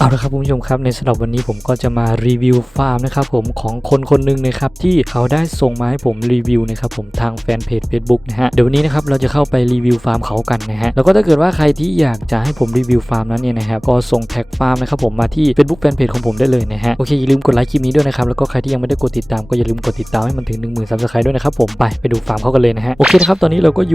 เอาละครับคุณผู้ชมครับในสำหรับวันนี้ผมก็จะมารีวิวฟาร์มนะครับผมของคนคนหนึ่งนะครับที่เขาได้ส่งมาให้ผมรีวิวนะครับผมทางแฟนเพจ Facebook นะฮะเดี๋ยววันนี้นะครับเราจะเข้าไปรีวิวฟาร์มเขากันนะฮะแล้วก็ถ้าเกิดว่าใครที่อยากจะให้ผมรีวิวฟาร์มนั้นเนี่ยนะครับก็ส่งแท็กฟาร์มนะครับผมมาที่ Facebook แฟนเพจของผมได้เลยนะฮะโอเคอย่าลืมกดไลค์คลิปนี้ด้วยนะครับแล้วก็ใครที่ยังไม่ได้กดติดตามก็อย่าลืมกดติดตามให้มันถึง 1 0,000ซับสไครต์ด้วยนะครับผมไปไปดูฟาร์มเขากันเลยนะฮะโอเคนะครับตอนนี้เราก็อ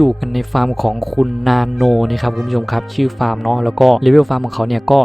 ยู่กันในฟาร์มของคุณนาโนนะครับคุณผู้ชมครับชื่อฟาร์มเนาะแล้วก็เลเวลฟาร์มของเขาเนี่ยก็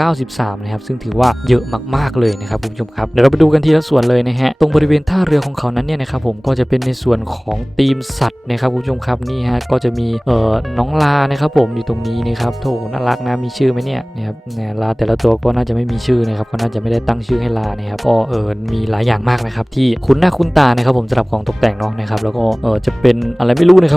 93 นะครับ ซึ่งถือว่าเยอะมากๆเลยนะครับคุณผู้ชมครับ เดี๋ยวเราไปดูกันทีละส่วนเลยนะฮะ ตรงบริเวณท่าเรือของเขานั้นเนี่ยนะครับผมก็จะเป็นในส่วนของทีมสัตว์นะครับคุณผู้ชมครับนี่ฮะก็จะมีเอ่อน้องลานะครับผมอยู่ตรงนี้นะครับโถน่ารักนะมีชื่อไหมเนี่ยนะครับเนี่ยลาแต่ละตัวก็น่าจะไม่มีชื่อนะครับก็น่าจะไม่ได้ตั้งชื่อให้ลานะครับก็เออมีหลายอย่างมากนะครับที่คุ้นหน้าคุ้นตานะครับผมสำหรับของตกแต่งเนาะนะครับแล้วก็เออจะเป็นอะไรไม่รู้นะครั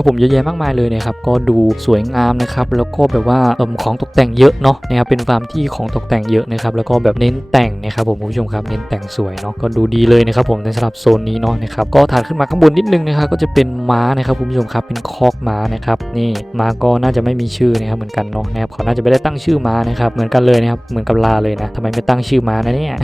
บผมเยอะแยะมากมายเลยนะครับก็ดูสวยงามนะครับแล้วก็แบบว่าเออของตกแต่งเยอะเนาะนะครับเป็นฟาร์มที่ของตกแต่งเยอะนะครับแล้วก็แบบเน้นแต่งนะครับผมคุณผู้ชมครับเน้นแต่งสวยเนาะก็ดูดีเลยนะครับผมในสำหรับโซนนี้เนาะนะครับก็ถัดขึ้นมาข้างบนนิดนึงนะครับก็จะเป็นม้านะครับคุณผู้ชมครับเป็นคอกม้านะครับนี่ม้าก็น่าจะไม่มีชื่อนะครับเหมือนกันเนาะนะครับเขาน่าจะไม่ได้ตั้งชื่อม้านะครับเหมือนกันเลยนะครับเหมือนกับลาเลยนะทำไมไม่ตั้งชื่อม้านะเนี่ย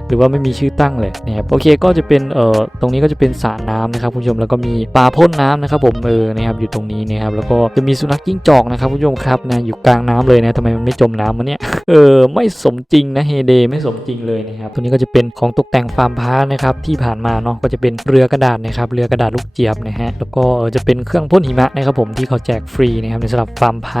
หรือว่าไม่มีชื่อตั้งเลยนะครับโอเคก็จะเป็นเอ่อตรงนี้ก็จะเป็นสระน้ำนะครับคุณผู้ชมแล้วก็มีปลาพ่นน้ำนะครับผมเออนะครับอยู่ตรงนี้นะครับแล้วก็จะมีสุนัขจิ้งจอกนะครับคุณผู้ชมครับนะอยู่กลางน้ำเลยนะทำไมมันไม่จมน้ำวะเนี่ยเออไม่สมจริงนะเฮเดไม่สมจริงเลยนะครับตัวนี้ก็จะเป็นของตกแต่งฟาร์มพาร์นะครับที่ผ่านมาเนาะก็จะเป็นเรือกระดาษนะครับเรือกระดาษลูกเจี๊ยบนะฮะแล้วก็เออจะเป็นเครื่องพ่นหิมะนะครับผมที่เขาแจกฟรีนะครับในสำหรับฟาร์มพา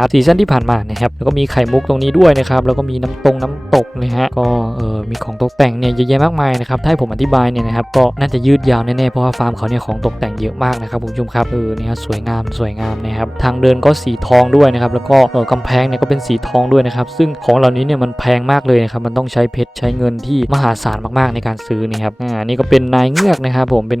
ร์ซีซั่นที่ผ่านมานะครับแล้วก็มีไข่มุกตรงนี้ด้วยนะครับแล้วก็มีน้ำตรงน้ำตกนะฮะก็เออมีของตกแต่งเนี่ยเยอะแยะมากมายนะครับถ้าผมอธิบายเนี่ยนะครับก็น่าจะยืดยาวแน่ๆเพราะว่าฟาร์มเขาเนี่ยของตกแต่งเยอะมากนะครับคุณผู้ชมครับเออเนี่ยสวยงามสวยงามนะครับทางเดินก็สีทองด้วยนะครับแล้วก็เออกำแพงเนี่ยก็เป็นสีทองด้วยนะครับซึ่งของเหล่านี้เนี่ยมันแพงมากเลยนะครับมันต้องใช้เพชรใช้เงินที่มหาศาลมากๆในการซื้อนะครับอ่านี่ก็เป็นนายเงือกนะครับผมเป็น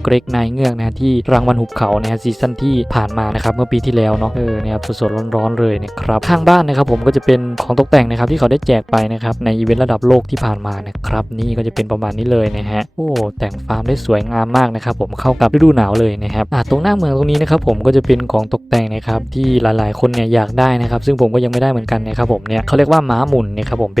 เกรกนายเงือกนะฮะที่รางวัลหุบเขานะฮะซีซั่นที่ผ่านมานะครับเมื่อปีที่แล้วเนาะเออเนี่ยครับสดๆร้อนๆเลยนะครับข้างบ้านนะครับผมก็จะเป็นของตกแต่งนะครับที่เขาได้แจกไปนะครับในอีเวนต์ระดับโลกที่ผ่านมานะครับนี่ก็จะเป็นประมาณนี้เลยนะฮะโอ้แต่งฟาร์มได้สวยงามมากนะครับผมเข้ากับฤดูหนาวเลยนะครับอ่าตรงหน้าเมืองตรงนี้นะครับผมก็จะเป็นของตกแต่งนะครับที่หลายๆ คนเนี่ยอยากได้นะครับซึ่งผมก็ยังไม่ได้เหมือนกันนะครับผมเนี่ยเขาเรียกว่าม้าหมุนนะครับผมเ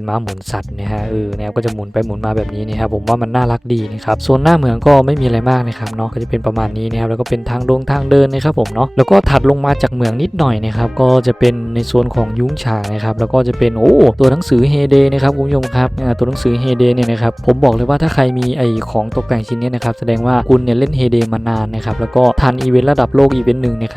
ป็นม้าหมุนสัตว์นะฮะเออเนี่ยก็จะหมุนไปหมุนมาแบบนี้นะครับผมว่ามันน่ารักดีนะครับโซนหน้าเมืองก็ไม่มีอะไรมากนะครับเนาะก็จะเป็นประมาณนี้นะครับแล้วก็เป็นทางลงทางเดินนะครับผมเนาะแล้วก็ถัดลงมาจากเมืองนิดหน่อยนะครับก็จะเป็นในโซนของยุ้งฉางนะครับแล้วก็จะเป็นโอ้ตัวหนังสือเฮเดนะครับคุณผู้ชมครับตัวหนังสือเฮเดเนี่ยนะครับผมบอกเลยว่าถ้าใครมีไอของตกแต่งชิ้นเนี้นะครับแสดงว่าคุณเนี่ยเล่นเฮเดมานานนะครับแล้วก็ทันอีเวนต์ระดับโลกอีเวนต์หนึ่งนะค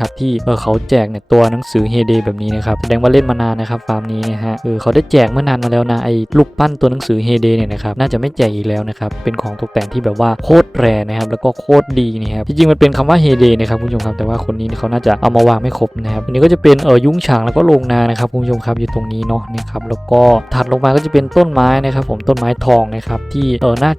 รับที่เออเขาแจกเนี่ยตัวหนังสือเฮเดแบบนี้นะครับแสดงว่าเล่นมานานนะครับฟาร์มนี้นะฮะเออเขาได้แจกเมื่อนานมาแล้วนะไอลูกปั้นตัวหนังสือเฮเดเนี่ยนะครับน่าจะไม่แจกอีกแล้วนะครับเป็นของตกแต่งที่แบบว่าโคตรแรนะครับแล้วก็โคตรดีนะครับจริงๆมันเป็นคำว่าเฮเดนะครับคุณผู้ชมครับแต่ว่าคนนี้เขาน่าจะเอามาวางไม่ครบนะครับอันนี้ก็จะเป็นเออยุ้งฉางแล้วก็โรงนานะครับคุณผู้ชมครับอยู่ตรงนี้เนาะนี่ครับแล้วก็ถัดลงมาก็จะเป็นต้นไม้นะครับผมต้นไม้ทองนะครับที่เออน่า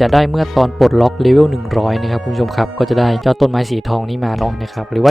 จะได้เมื่อตอนปลดล็อกเลเวล100นะครับคุณผู้ชมครับก็จะได้เจ้าต้นไม้สีทองนี้มาเนาะนะครับหรือว่า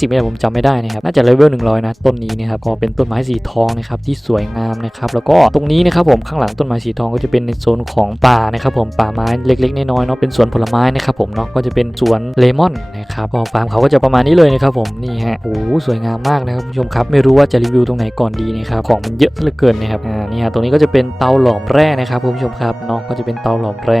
150เนี่ยผมจำไม่ได้นะครับน่าจะเลเวล100นะต้นนี้นะครับก็เป็นต้นไม้สีทองนะครับที่สวยงามนะครับแล้วก็ตรงนี้นะครับผมข้างหลังต้นไม้สีทองก็จะเป็นในโซนของป่านะครับผมป่าไม้เล็กๆน้อยๆเนาะเป็นสวนผลไม้นะครับผมเนาะก็จะเป็นสวนเลมอนนะครับฟาร์มเขาก็จะประมาณนี้เลยนะครับผมนี่ฮะโอ้สวยงามมากนะครับคุณผู้ชมครับไม่รู้ว่าจะรีวิวตรงไหนก่อนดีนะครับของมันเยอะเหลือเกินนะครับอ่านี่ฮะตรงนี้ก็จะเป็นเตาหลอมแร่นะครับคุณผู้ชมครับเนาะก็จะเป็นเตาหลอมแร่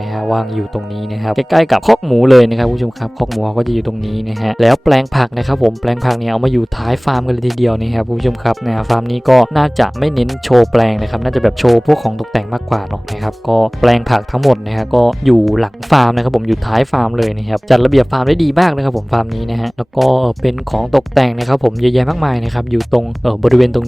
นะฮะวางอยู่ตรงนี้นะครับใกล้ๆกับคอกหมูเลยนะครับคุณผู้ชมครับคอกหมูก็จะอยู่ตรงนี้นะฮะแล้วแปลงผักนะครับผมแปลงผักเนี่ยเอามาอยู่ท้ายฟาร์มกันเลยทีเดียวนะครับคุณผู้ชมครับนะฟาร์มนี้ก็น่าจะไม่เน้นโชว์แปลงนะครับน่าจะแบบโชว์พวกของตกแต่งมากกว่าเนาะนะครับก็แปลงผักทั้งหมดนะฮะก็อยู่หลังฟาร์มนะครับผมอยู่ท้ายฟาร์มเลยนะครับจัดระเบียบฟาร์มได้ดีมากนะครับผมฟาร์มนี้นะฮะแล้วก็เป็นของตกแต่งนะครับผมเยอะแยะมากมายนะครับอยู่ตรงเออบริเวณตรง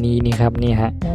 นี้นี่ครับนี่ฮะโอ้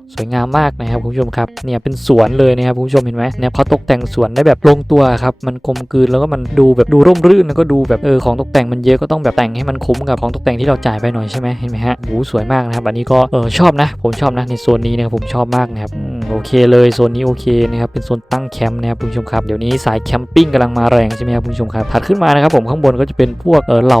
สวยงามมากนะครับคุณผู้ชมครับเนี่ยเป็นสวนเลยนะครับคุณผู้ชมเห็นไหมเนี่ยเขาตกแต่งสวนได้แบบลงตัวครับมันกลมกลืนแล้วก็มันดูแบบดูร่มรื่นแล้วก็ดูแบบเออของตกแต่งมันเยอะก็ต้องแบบแต่งให้มันคุ้มกับของตกแต่งที่เราจ่ายไปหน่อยใช่ไหมเห็นไหมฮะโอ้สวยมากนะครับอันนี้ก็เออชอบนะ ผมชอบนะในโซนนี้นะครับผมชอบมากนะครับอื โอเคเลยโซนนี้โอเคนะครับเป็นโซนตั้งแคมป์นะครับคุณผู้ชมครับเดี๋ยวนี้สายแคมปิ้งกำลังมาแรงใช่ไหมครับคุณผู้ชมครับถัดขึ้นมานะครับผมข้างบนก็จะเป็นพวกเออเหล่า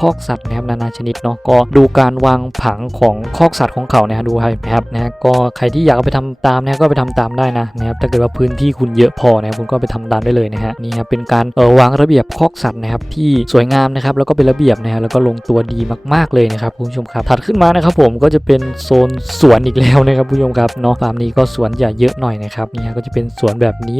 คอกสัตว์นะครับนานาชนิดเนาะก็ดูการวางผังของคอกสัตว์ของเขานะฮะดูให้นะครับนะฮะก็ใครที่อยากเอาไปทำตามนะก็ไปทำตามได้นะนะครับถ้าเกิดว่าพื้นที่คุณเยอะพอนะคุณก็ไปทำตามได้เลยนะฮะนี่ครับเป็นการเออวางระเบียบคอกสัตว์นะครับที่สวยงามนะครับแล้วก็เป็นระเบียบนะฮะแล้วก็ลงตัวดีมากๆเลยนะครับคุณผู้ชมครับถัดขึ้นมานะครับผมก็จะเป็นโซนสวนอีกแล้วนะครับคุณผู้ชมครับเนาะฟาร์มนี้ก็สวนใหญ่เยอะอะหน่อยนะครับนี่ฮะก็จะเป็นสวนแบบนี้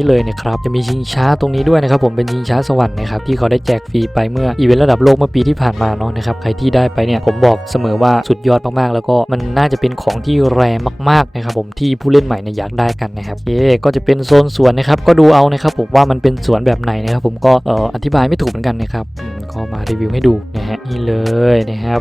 เลยนะครับจะมีชิงช้าตรงนี้ด้วยนะครับผมเป็นชิงช้าสวรรค์นะครับที่เขาได้แจกฟรีไปเมื่ออีเวนต์ระดับโลกเมื่อปีที่ผ่านมาเนาะนะครับใครที่ได้ไปเนี่ยผมบอกเสมอว่าสุดยอดมากๆ แล้วก็มันน่าจะเป็นของที่แรงมากๆนะครับผมที่ผู้เล่นใหม่เนี่ยอยากได้กันนะครับโอเคก็จะเป็นโซนสวนนะครับก็ดูเอานะครับผมว่ามันเป็นสวนแบบไหนนะครับผมก็เอ่ออธิบายไม่ถูกเหมือนกันนะครับ ก็มารีวิวให้ดูนะฮะนี่เลยนะครับ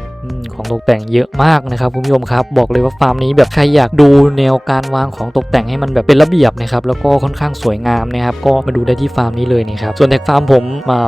ของตกแต่งเยอะมากนะครับคุณผู้ชมครับ บอกเลยว่าฟาร์มนี้แบบใครอยากดูแนวการวางของตกแต่งให้มันแบบเป็นระเบียบนะครับแล้วก็ค่อนข้างสวยงามนะครับก็มาดูได้ที่ฟาร์มนี้เลยนะครับส่วนแท็กฟาร์มผม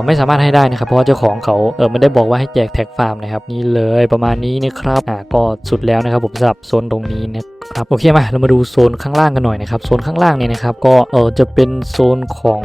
ไม่สามารถให้ได้นะครับเพราะว่าเจ้าของเขาเออไม่ได้บอกว่าให้แจกแท็กฟาร์มนะครับนี่เลยประมาณนี้นะครับอ่าก็สุดแล้วนะครับผมสำหรับโซนตรงนี้นะครับโอเคมาเรามาดูโซนข้างล่างกันหน่อยนะครับโซนข้างล่างเนี่ยนะครับก็เออจะเป็นโซนของ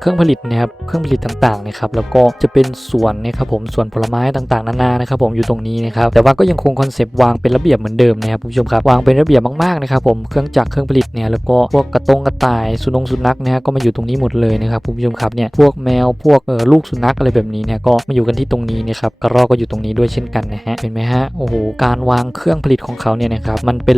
เครื่องผลิตนะครับเครื่องผลิตต่างๆนะครับแล้วก็จะเป็นสวนนะครับผมสวนผลไม้ต่างๆนานานะครับผมอยู่ตรงนี้นะครับแต่ว่าก็ยังคงคอนเซปต์วางเป็นระเบียบเหมือนเดิมนะครับผู้ชมครับวางเป็นระเบียบมากๆนะครับผมเครื่องจักรเครื่องผลิตเนี่ยแล้วก็พวกกระตงกระต่ายสุนงสุนัขนะฮะก็มาอยู่ตรงนี้หมดเลยนะครับผู้ชมครับเนี่ยพวกแมวพวกเออลูกสุนัขอะไรแบบนี้เนี่ยก็มาอยู่กันที่ตรงนี้นะครับกระรอกก็อยู่ตรงนี้ด้วยเช่นกันนะฮะเห็นไหมฮะโอ้โหการวางเครื่องผลิตของเขาเนี่ยนะครับมันเป็น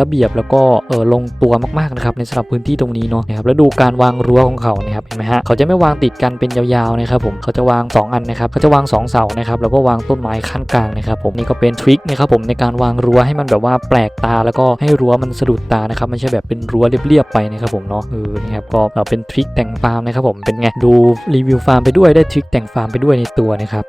ระเบียบแล้วก็เออลงตัวมากๆนะครับในสำหรับพื้นที่ตรงนี้เนาะนะครับแล้วดูการวางรั้วของเขานะครับเห็นไหมฮะเขาจะไม่วางติดกันเป็นยาวๆนะครับผมเขาจะวาง 2 อันนะครับเขาจะวาง 2 เสานะครับแล้วก็วางต้นไม้ขั้นกลางนะครับผมนี่ก็เป็นทริคนะครับผมในการวางรั้วให้มันแบบว่าแปลกตาแล้วก็ให้รั้วมันสะดุดตานะครับไม่ใช่แบบเป็นรั้วเรียบๆไปนะครับผมเนาะเออนะครับก็เป็นทริคแต่งฟาร์มนะครับผมเป็นไงดูรีวิวฟาร์มไปด้วยได้ทริคแต่งฟาร์มไปด้วยในตัวนะครับ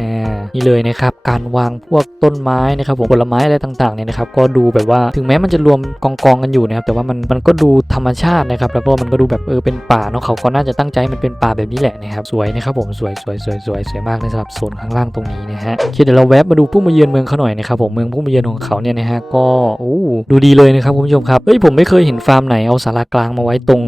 อ่านี่เลยนะครับการวางพวกต้นไม้นะครับผมผลไม้อะไรต่างๆเนี่ยนะครับก็ดูแบบว่าถึงแม้มันจะรวมกองกองๆกันอยู่นะครับแต่ว่ามันมันก็ดูธรรมชาตินะครับแล้วก็มันก็ดูแบบเออเป็นป่าเนาะเขาก็น่าจะตั้งใจมันเป็นป่าแบบนี้แหละนะครับสวยนะครับผมสวยสวยสวยสวยสวยมากในสำหรับโซนข้างล่างตรงนี้นะฮะโอเคเดี๋ยวเราแวะมาดูผู้มาเยือนเมืองเขาหน่อยนะครับผมเมืองผู้มาเยือนของเขาเนี่ยนะฮะก็โอ้ดูดีเลยนะครับคุณผู้ชมครับเอ้ยผมไม่เคยเห็นฟาร์มไหนเอาศาลากลางมาไว้ตรง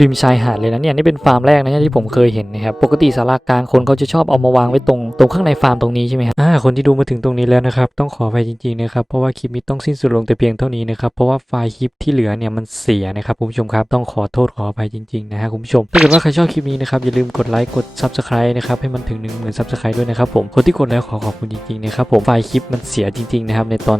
ริมชายหาดเลยนะเนี่ยนี่เป็นฟาร์มแรกนะที่ผมเคยเห็นนะครับปกติศาลากลางคนเขาจะชอบเอามาวางไว้ตรงตรงข้างในฟาร์มตรงนี้ใช่ไหมครับอ่าคนที่ดูมาถึงตรงนี้แล้วนะครับต้องขออภัยจริงๆนะครับเพราะว่าคลิปนี้ต้องสิ้นสุดลงแต่เพียงเท่านี้นะครับเพราะว่าไฟล์คลิปที่เหลือเนี่ยมันเสียนะครับคุณผู้ชมครับต้องขอโทษขออภัยจริงๆนะฮะคุณผู้ชมถ้าเกิดว่าใครชอบคลิปนี้นะครับอย่าลืมกดไลค์กด subscribe นะครับให้มันถึง 1 0,000 subscribe ด้วยนะครับผมคนที่กดแล้วขอขอบคุณจริงๆนะครับผมไฟล์คลิปมันเสียจริงๆนะครับในตอน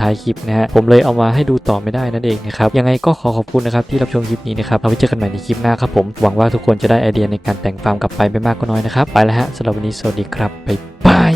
ท้ายคลิปนะฮะผมเลยเอามาให้ดูต่อไม่ได้นั่นเองนะครับยังไงก็ขอขอบคุณนะครับที่รับชมคลิปนี้นะครับเอาไว้เจอกันใหม่ในคลิปหน้าครับผมหวังว่าทุกคนจะได้ไอเดียในการแต่งฟาร์มกลับไปไม่มากก็น้อยนะครับไปแล้วฮะสำหรับวันนี้สวัสดีครับบ๊ายบาย